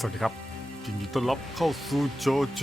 สวัสดีครับยินดีต้อนรับเข้าสู่โจโจ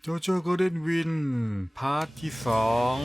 โจโจโกลเด้นวิน พาร์ทที่สอง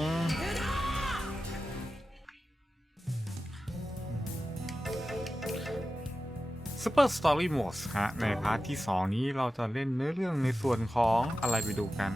ซูเปอร์สตอรี่โหมดฮะ ในพาร์ทที่สองนี้เราจะเล่นเนื้อเรื่องในส่วนของอะไรไปดูกัน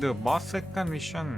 The Boss Second Mission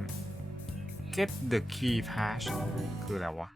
get the key patch คืออะไรวะ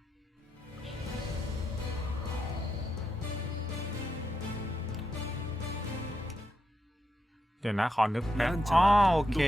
เดี๋ยวนะ ขอนึกแป๊บอ๋อโอเค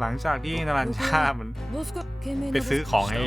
หลังจากที่นารันชามันไปซื้อของให้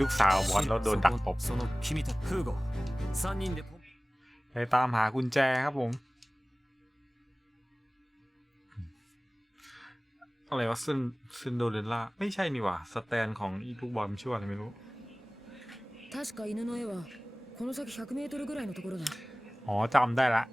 ลูกสาวบอสแล้วโดนดักตบไปตามหากุญแจครับผม อะไรวะซินซินโดเรลล่า ไม่ใช่นี่หว่า สแตนของอีลูกบอลมันชื่ออะไรไม่รู้ 確か犬の絵はこの先100メートルぐらいのところだ อ๋อจำได้ละ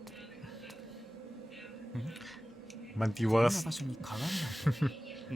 มันติเวิ こ ร์ ん ส な場所に鏡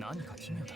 なんて何か奇妙だ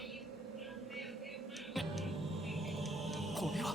これは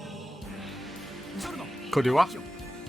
ジョルノ คนดีวะ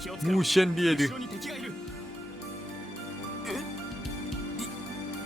気をつけ มู ろ เชนเดียดิ 後ろに敵がいる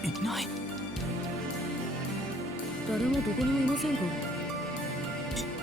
えいいない 誰もどこにもいませんか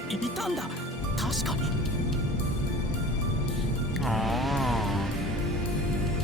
いいたんだ確かに อ๋อ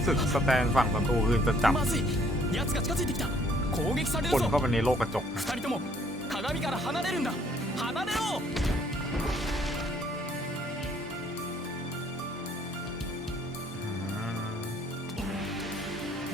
สึกสแตนฝั่งศัตรูคือจะจับ まずい奴が近づいてきた攻撃され ค る น ぞ เข้าไปในโลกกระจกนะ 二人とも鏡から離れるんだ離れろ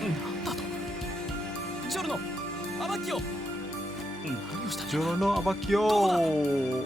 อืม なんだとジョルノアバッキオ何を した。ジの暴きよ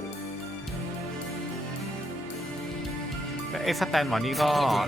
サタンニが？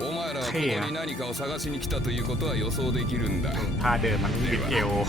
お前らはここに何かを探しに来たということは予想できるんだ。ー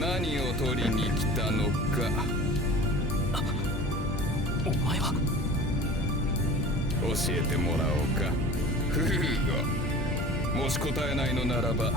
何を取りに来たのか。お前は？教えてもらおうか。フーゴ。もし答えないのならば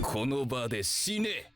この場で死ね。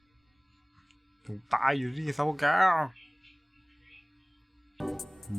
ตายอยู่ที่ซาโกะ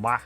มา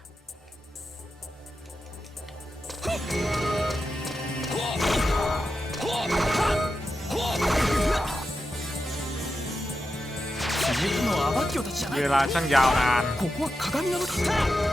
秘密のアバッキオたちじゃない เวลาช่างยาวนาน ここは鏡なのか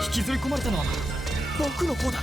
引きずり込まれたのは僕の方だ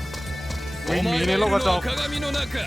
วิ่งหนี お前 ใน がいる โล の กกระจ は ก 鏡の中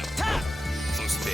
そして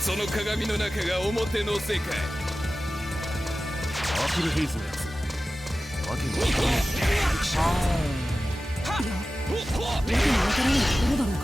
その鏡の中が表の世界アー キルヘイズのやつわけがわけのわからないところだろう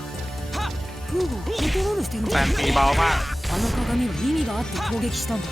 かフーゴコントロールしてるの แฟนตีเบามาก あの鏡は意味があって攻撃したんだ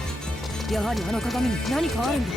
やはりあの鏡に何かあるんだ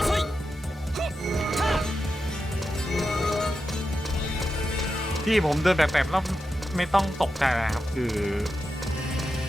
遅い ที่ผมเดินแบบๆแล้วไม่ต้องตกใจนะครับ คือ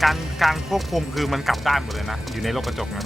การการควบคุมคือมันกลับด้านหมดเลยนะ อยู่ในโลกกระจกนะ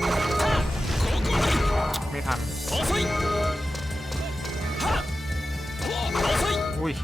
ไม่ทัน 遅い遅い อุ้ย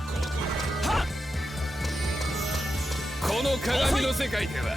この鏡の世界では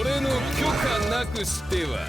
俺の許可なくしては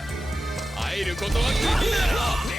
入ることはできない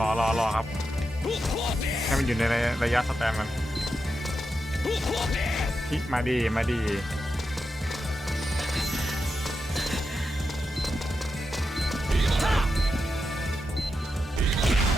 รอรอรอครับ ให้มันอยู่ในระยะสแตนมันฮิมาดีมาดี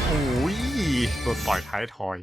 โอ้ยโดนต่อยท้ายทอย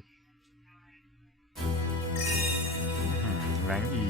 แรงอี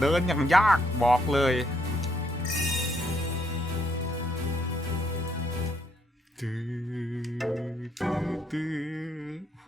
เดินอย่างยากบอกเลย ตื้อตื้อตื้อโห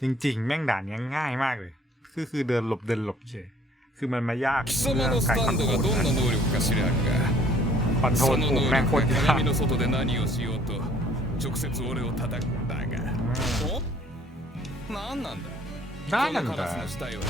จริง ๆ แม่งด่านเนี้ยง่ายมากเลย คือคือเดินหลบเดินหลบเฉยคือมันมายาก 貴様のスタンドがどんな能力か知らんが คอนโทร そ ล の ปุ่ม 能 แม่ง 力 โคตร が ยาก 鏡の外で何をしようと直接俺を叩くんだがお何なんだ ได้ こ นั่น のカ แต่ ラスの死体は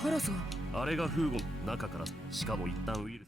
カラスはあれがフーゴの中からしかも一旦ウイルス อืม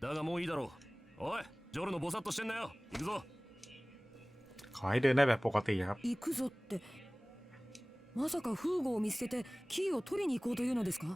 だがもういいだろうおいジョルノボサッとしてんなよ行くぞ ขอให้เดินได้แบบปกติครับ 行くぞってまさかフーゴを見捨ててキーを取りに行こうというのですか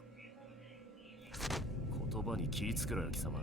言葉に気ぃつけろよ貴様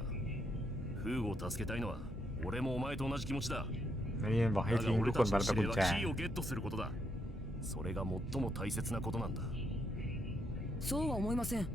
フーゴを助けたいのは俺もお前と同じ気持ちだ แล้วนี่มันบอกให้ だ ทิ้ が งทุ 俺 กคน たち มา の แล้ว 指 กุ 令 ญ は แจ キーをゲットすることだそれが最も大切なことなんだ そうは思いません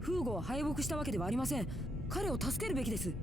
フーゴは敗北したわけではありません彼を助けるべきです違う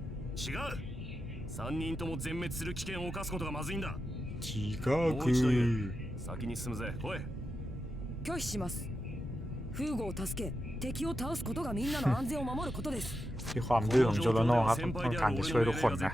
3人とも全滅する危険を冒すことがまずいんだ違もう一度言うう先に進むぜ来い拒否しますフーゴを助け敵を倒すことがみんなの安全を守ることです ที่ความดื้อของโจโรโน่ครับต้องต้องการจะช่วยทุกคนนะ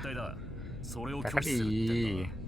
それを แต่ 拒 ก็ 否 ดี するって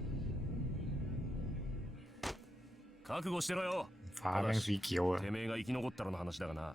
覚悟してろよ ファーレああ、水気を。てめえが生き残ったらの話だがな。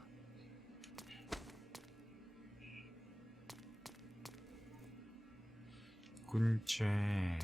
軍チェ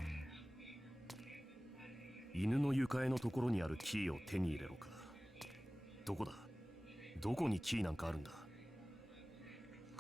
犬の床へのところにあるキーを手に入れろか。どこだ？どこにキーなんかあるんだ？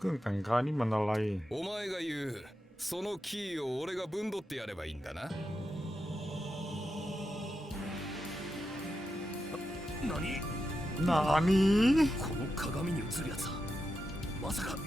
お前が言う、そのキーを俺がぶんどってやればいいんだな。何？何？この鏡に映るやつはまさか。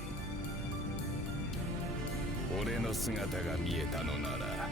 俺の姿が見えたのなら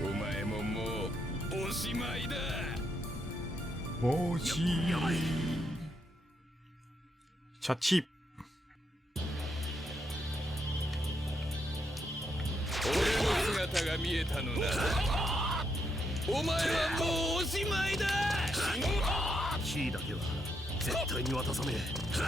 お前ももうおしまいだ。もうしやばい。チャチ俺の姿が見えたのならお前はもうおしまいだ。キーだけは絶対に渡さねえプ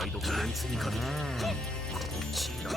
ライドとメンツにかけてこのキーだけ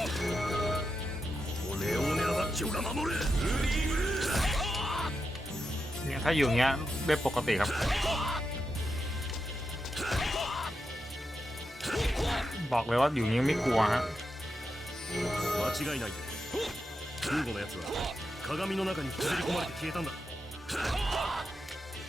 このレオーネラバッチョが守る เนี่ยถ้าอยู่อย่างเงี้ยได้ปกติครับ บอกเลยว่าอยู่อย่างงี้ไม่กลัวฮะ 間違いないぜフーゴのやつは鏡の中に崩り込まれて消えたんだ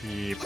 ทีบ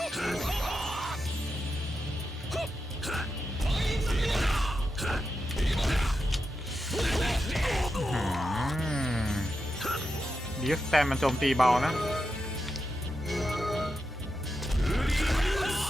ดีสแตนมันโจมตีเบานะ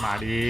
มาดี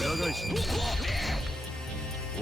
裏返しに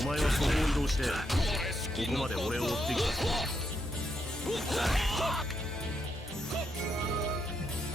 お前はその運動してここまで俺を追ってきた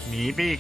หนีไปอีก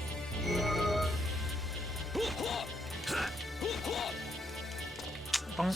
ต้อง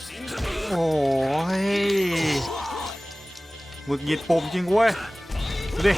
โอ้ยหงุดหงิดปุ่มจริงเว้ยดูดิ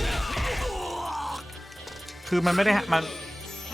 คือมันไม่ได้มัน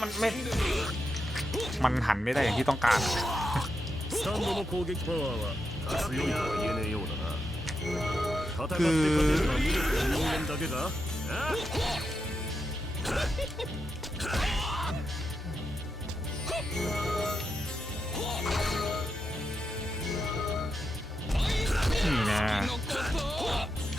มันไม่มันหันไม่ได้อย่างที่ต้องการスタ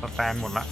สแตนหมดละ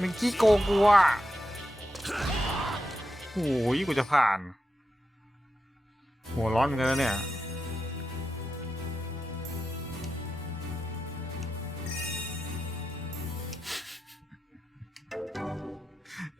มึงขี้โกงกูอะโอ้ยกูจะผ่าน หัวร้อนกันแล้วเนี่ย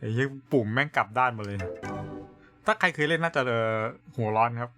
ไอ้เหี้ยปุ่มแม่งกลับด้านหมาเลย ถ้าใครเคยเล่นน่าจะเออหัวร้อนครับ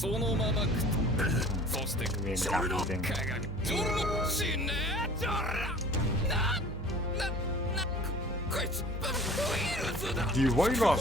そのまま食ってそして เวรกรรมจริง 鏡ジョルノ死ねジョルノなななここいつウイルスだ ดีไวรัส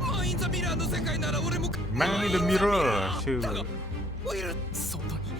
マイン・ザ・ミラーの世界なら俺も แมนในเดอะมิเรอร์ชื่อ ウィル外に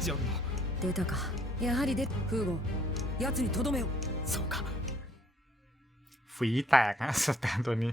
ジョルノ 出たかやはり出フーゴ奴にとどめよそうか ฝีแตกฮะ สแตนตัวนี้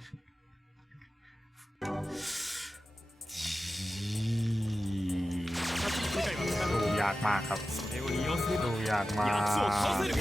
世界は使 ดูยากมากครับ それを利用すれば ดูยากมาก 奴を倒せる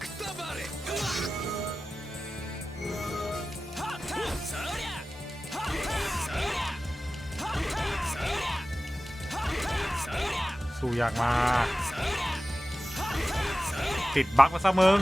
くたばれはっそりゃ สู้ยากมาติดบั๊กมาซะมึง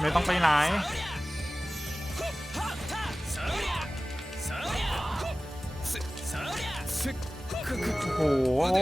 ไม่ต้องไปไหนโอ้โหい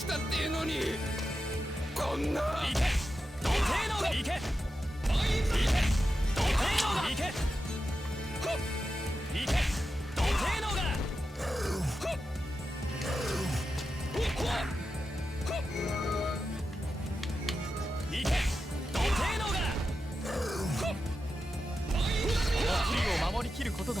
を守りきることが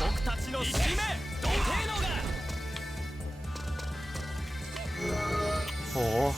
僕たちの使命土手のが โห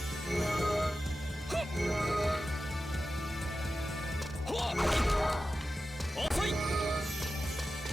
遅い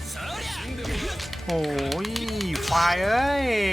そりゃ โอ้ยไฟเอ้ย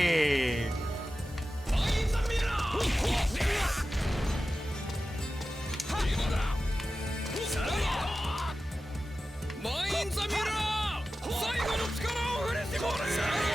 Awesome.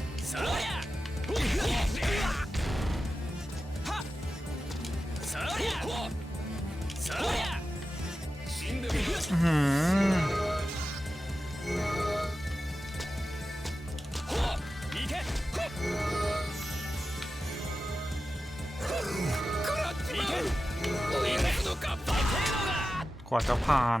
กว่าจะผ่าน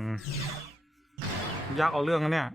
ยากเอาเรื่องนะเนี่ย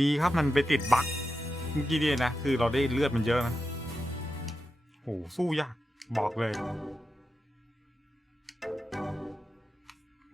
ดีครับมันไปติดบั๊กเมื่อกี้เนี่ยนะ คือเราได้เลือดมันเยอะนะโหสู้ยาก บอกเลย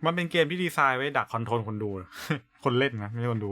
มันเป็นเกมที่ดีไซน์ไว้ดักคอนโทรลคนดู คนเล่นนะ ไม่ใช่คนดู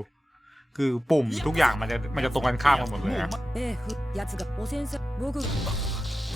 คือปุ่มทุกอย่างมันจะมันจะตรงกันข้ามกันหมดเลยนะ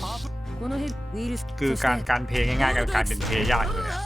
ええふ奴が汚染さ僕がこのヘビウイルス คือ そして การการเพลงง่ายๆกับการเป็นเพลย์ยากเลยอะ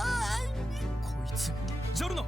こいつジョルノ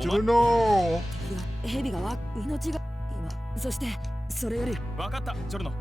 お จู 前 โน่ ヘビがわ命が今そしてそれより分かったジョルノ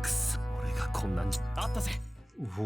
くそ俺がこんなんじゃあったぜ โอ้โห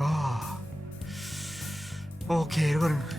อ่าโอเคทุกคน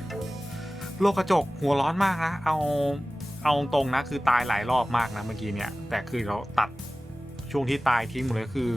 โลกกระจกหัวร้อนมากนะ เอาเอาตรงนะคือตายหลายรอบมากนะเมื่อกี้เนี่ย แต่คือเราตัดช่วงที่ตายทิ้งหมดเลยคือ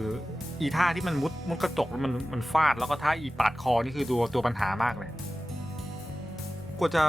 อีท่าที่มันมุดมุดกระจกแล้วมันมันฟาดแล้วก็ท่าอีปาดคอนี่คือตัวตัวปัญหามากเลยกว่าจะ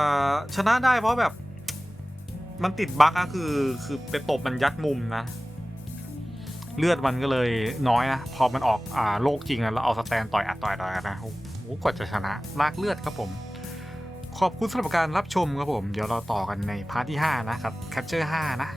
ชนะได้เพราะแบบ มันติดบั๊กอะคือ คือไปตบมันยัดมุมนะ เลือดมันก็เลยน้อยนะ พอมันออกอ่าโลกจริงอะแล้วเอาสแตนต่อยอัดต่อยต่อยนะโอ้โหกว่าจะชนะลากเลือดครับผม ขอบคุณสำหรับการรับชมครับผม เดี๋ยวเราต่อกันในพาร์ทที่ 5 นะครับแคปเจอร์5นะ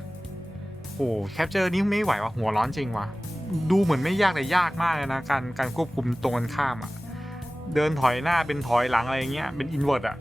โอ้แคปเจอร์นี้ไม่ไหวว่ะหัวร้อนจริงว่ะดูเหมือนไม่ยากแต่ยากมากเลยนะ การการควบคุมตรงกันข้ามอะเดินถอยหน้าเป็นถอยหลังอะไรเงี้ยเป็นอินเวอร์ตอะ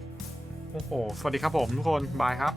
โอ้โห สวัสดีครับผมทุกคน บายครับ